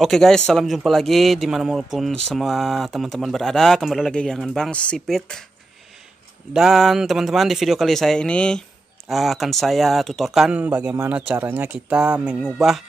Oke guys, salam jumpa lagi di mana pun semua teman-teman berada. Kembali lagi dengan Bang Sipit. Dan teman-teman di video kali saya ini Akan saya tutorkan bagaimana caranya kita mengubah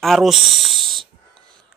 arus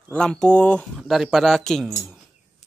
lampu daripada King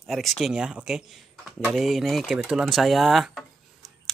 RX King ya, oke. Jadi ini kebetulan saya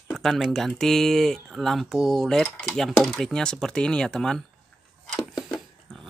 akan mengganti lampu LED yang komplitnya seperti ini ya teman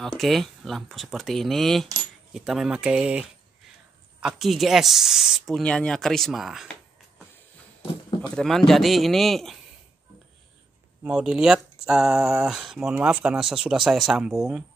Oke, lampu seperti ini. Kita memakai Aki GS punyanya Karisma. Oke teman, jadi ini mau dilihat, uh, mohon maaf karena sudah saya sambung.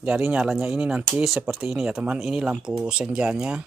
Jadi nyalanya ini nanti seperti ini ya teman. Ini lampu senjanya.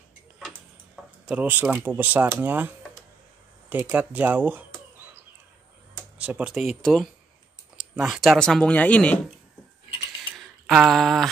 Terus lampu besarnya. Dekat jauh. Seperti itu. Nah, cara sambungnya ini uh,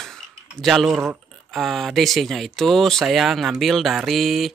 jalur uh, ah, DC-nya itu saya ngambil dari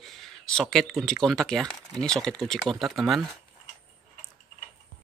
soket kunci kontak ya. Ini soket kunci kontak teman.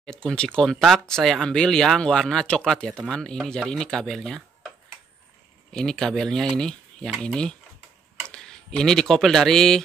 Soket kunci kontak saya ambil yang warna coklat ya teman. Ini jadi ini kabelnya. Ini kabelnya ini, yang ini. Ini dikopel dari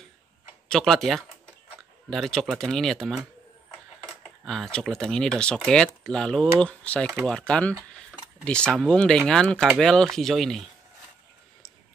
coklat ya. Dari coklat yang ini ya teman. Nah, coklat yang ini dari soket. Lalu saya keluarkan disambung dengan kabel hijau ini.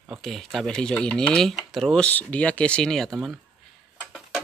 Oke kabel hijau ini terus dia ke sini ya teman.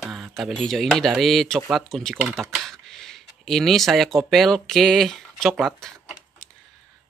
Nah kabel hijau ini dari coklat kunci kontak. Ini saya kopel ke coklat.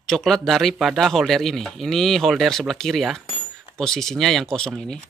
Coklat daripada holder ini. Ini holder sebelah kiri ya. Posisinya yang kosong ini.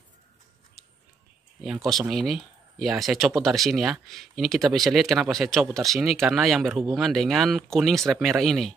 Yang kosong ini. Ya saya copot dari sini ya. Ini kita bisa lihat kenapa saya copot dari sini. Karena yang berhubungan dengan kuning strap merah ini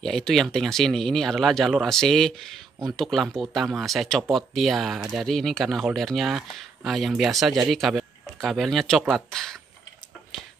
yaitu yang tengah sini. Ini adalah jalur AC untuk lampu utama. Saya copot dia. Dari ini karena holdernya uh, yang biasa. Jadi kabel kabelnya coklat.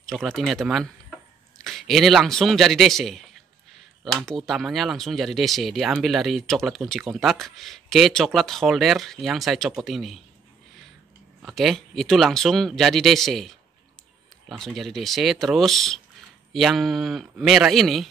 Coklat ini ya teman. Ini langsung jadi DC lampu utamanya langsung jadi DC diambil dari coklat kunci kontak ke coklat holder yang saya copot ini. Oke itu langsung jadi DC langsung jadi DC terus yang merah ini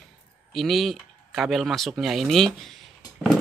ini kabel masuknya ini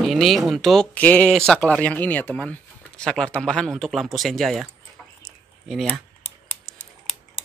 ini untuk ke saklar yang ini ya teman. Saklar tambahan untuk lampu senja ya. Ini ya.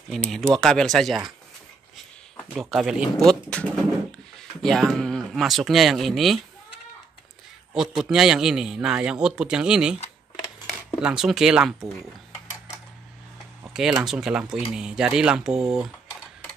Ini dua kabel saja. Dua kabel input yang masuknya yang ini outputnya yang ini. Nah yang output yang ini langsung ke lampu. Oke langsung ke lampu ini. Jadi lampu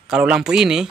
kalau lampu ini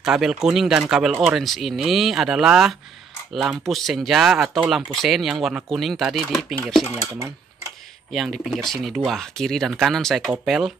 kabel kuning dan kabel orange ini adalah lampu senja atau lampu sen yang warna kuning tadi di pinggir sini ya teman. Yang di pinggir sini dua kiri dan kanan saya kopel.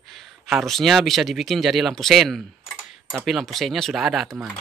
Harusnya bisa dibikin jadi lampu sen tapi lampu sennya sudah ada teman.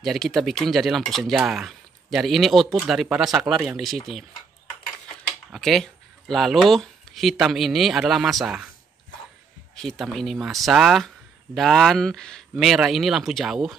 Jadi kita bikin jadi lampu senja. Jadi ini output daripada saklar yang di sini. Oke lalu hitam ini adalah masa. Hitam ini masa dan merah ini lampu jauh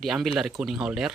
diambil dari kuning holder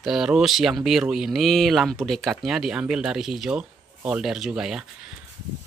terus yang biru ini lampu dekatnya diambil dari hijau holder juga ya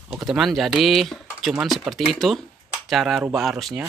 oke teman jadi cuman seperti itu cara rubah arusnya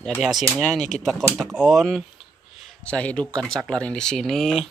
jadi hasilnya ini kita kontak on saya hidupkan saklar yang di sini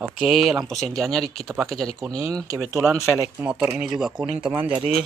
Oke, lampu senjanya kita pakai jadi kuning. Kebetulan velg motor ini juga kuning, teman. Jadi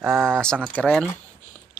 uh, sangat keren.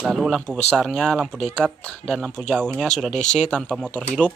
Lalu lampu besarnya, lampu dekat, dan lampu jauhnya sudah DC tanpa motor hidup.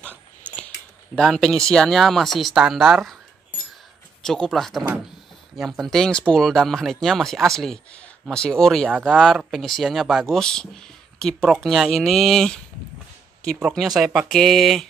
Dan pengisiannya masih standar. Cukuplah teman. Yang penting spool dan magnetnya masih asli. Masih ori agar pengisiannya bagus. Kiproknya ini, kiproknya saya pakai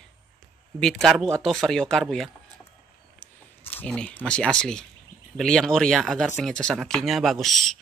bit karbu atau vario karbu ya. Ini masih asli. Beli yang ori ya agar pengecasan akinya bagus.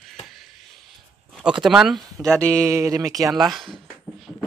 Oke teman, jadi demikianlah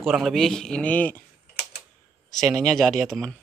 kurang lebih ini senenya jadi ya teman.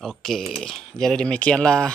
Oke, jadi demikianlah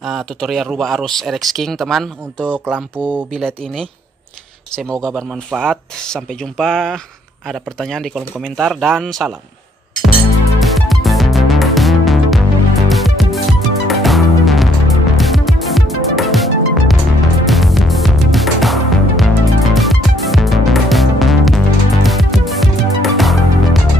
uh, tutorial rubah arus RX King teman untuk lampu bilet ini. Semoga bermanfaat. Sampai jumpa. Ada pertanyaan di kolom komentar dan salam.